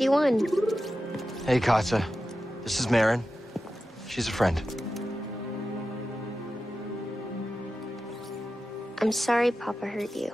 BD1. Hey, Kata. This is Merrin. She's a friend. I'm sorry Papa hurt you.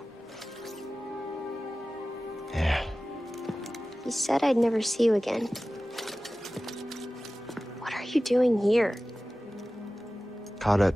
Yeah. He said I'd never see you again. What are you doing here? Kata,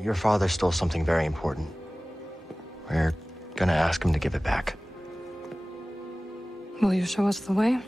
your father stole something very important. We're gonna ask him to give it back. Will you show us the way?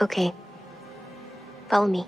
Okay. Follow me.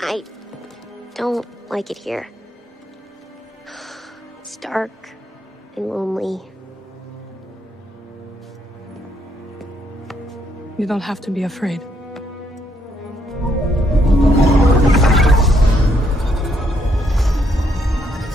I don't like it here. It's dark and lonely. You don't have to be afraid.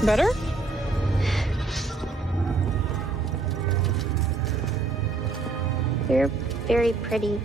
Better? You're very pretty.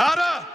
Kata!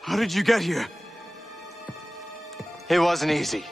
How did you get here? It wasn't easy.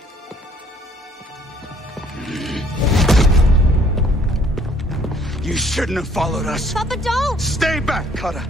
You shouldn't have followed us. Papa, don't! Stay back, Kata.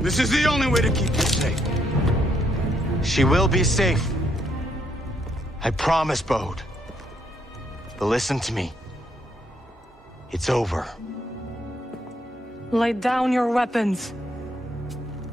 This is the only way to keep you safe. She will be safe. I promise, Bode. But listen to me. It's over. Lay down your weapons.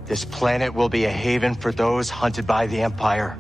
This planet will be a haven for those hunted by the Empire,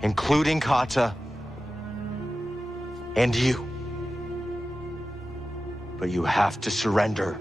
including Kata and you. But you have to surrender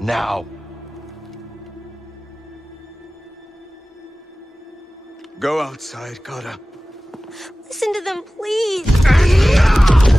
now. Go outside, Kata. Listen to them, please! Ah!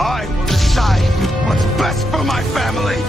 I will decide what's best for my family.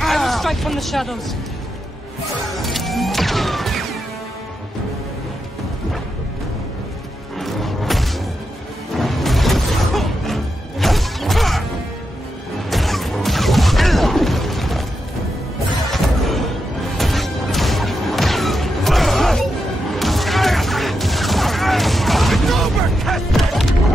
I will strike from the shadows.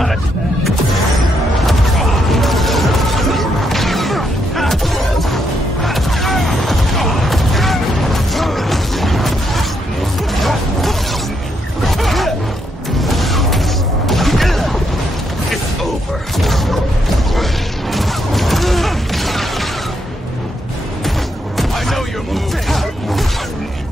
It's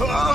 啊！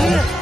Don't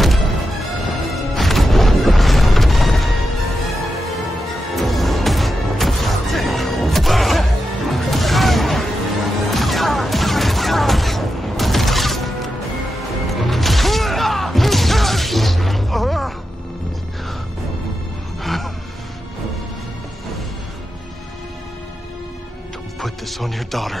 put this on your daughter.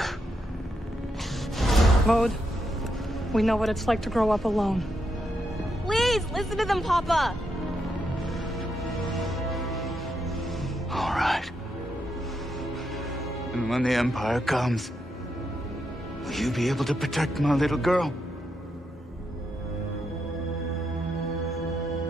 Bode, we know what it's like to grow up alone. Please, listen to them, Papa. All right. And when the Empire comes, will you be able to protect my little girl?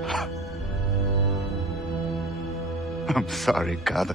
I'm sorry, Kata.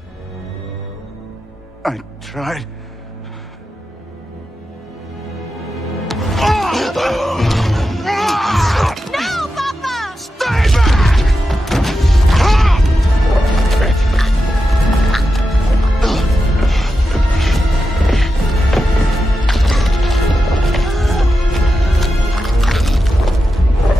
I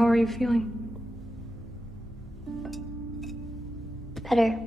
How are you feeling? Better.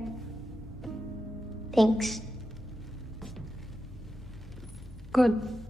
Thanks. Good.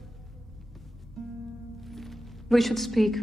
We should speak.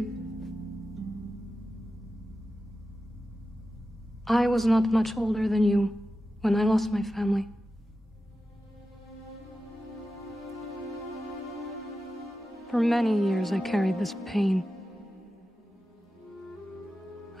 I was not much older than you when I lost my family. For many years, I carried this pain.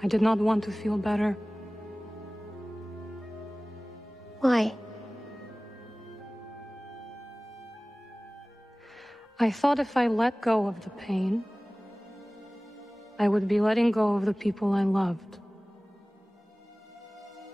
I did not want to feel better. Why? I thought if I let go of the pain, I would be letting go of the people I loved.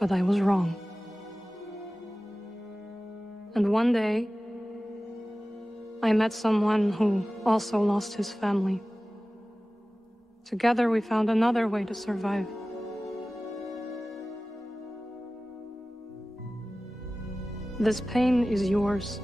But I was wrong. And one day, I met someone who also lost his family. Together, we found another way to survive. This pain is yours.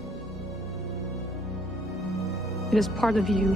It is part of you.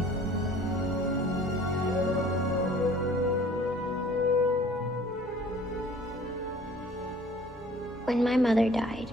When my mother died,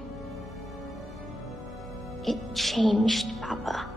it changed Papa.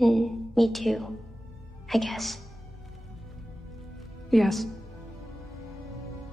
And me too, I guess. Yes.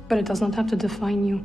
But it does not have to define you.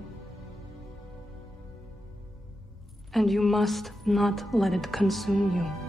And you must not let it consume you.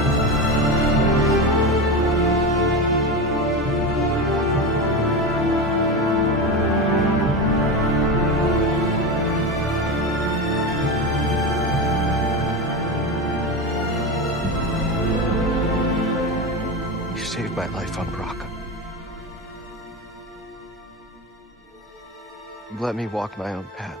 Let me walk my own path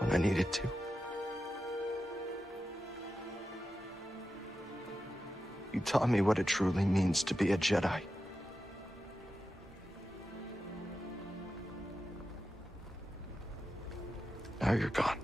when I needed to. You taught me what it truly means to be a Jedi. Now you're gone.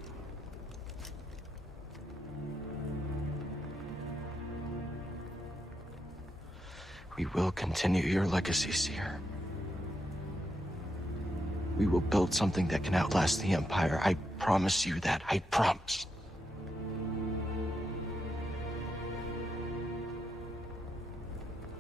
We will continue your legacy, Cere will build something that can outlast the Empire. I promise you that. I promise.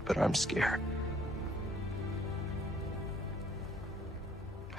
But I'm scared.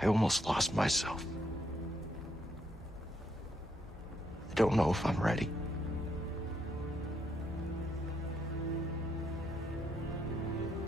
I almost lost myself. I don't know if I'm ready.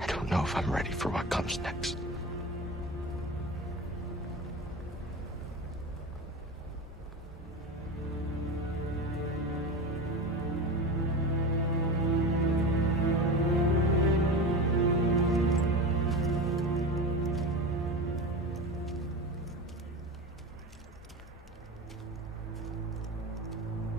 I don't know if I'm ready for what comes next.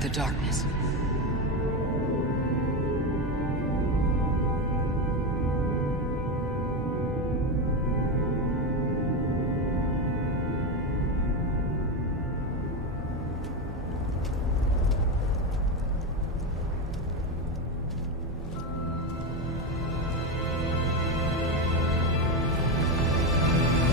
The darkness.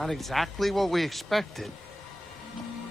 Not exactly what we expected.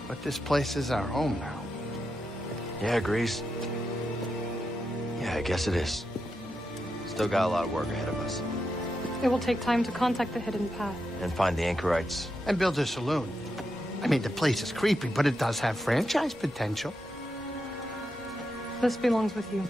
But this place is our home now. Yeah, Greez. Yeah, I guess it is. Still got a lot of work ahead of us. It will take time to contact the Hidden Path. And find the anchorites. And build a saloon. I mean, the place is creepy, but it does have franchise potential. This belongs with you.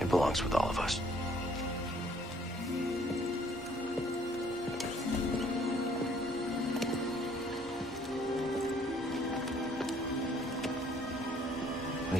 It belongs with all of us.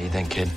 You think, kid?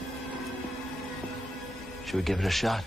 Should we give it a shot?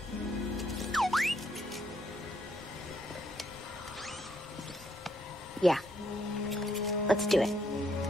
Yeah. Let's do it.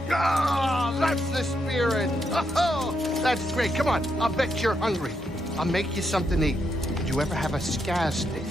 Ah, that's the spirit. Oh, that's great. Come on, I'll bet you're hungry. I'll make you something to eat. Did you ever have a scaz stick?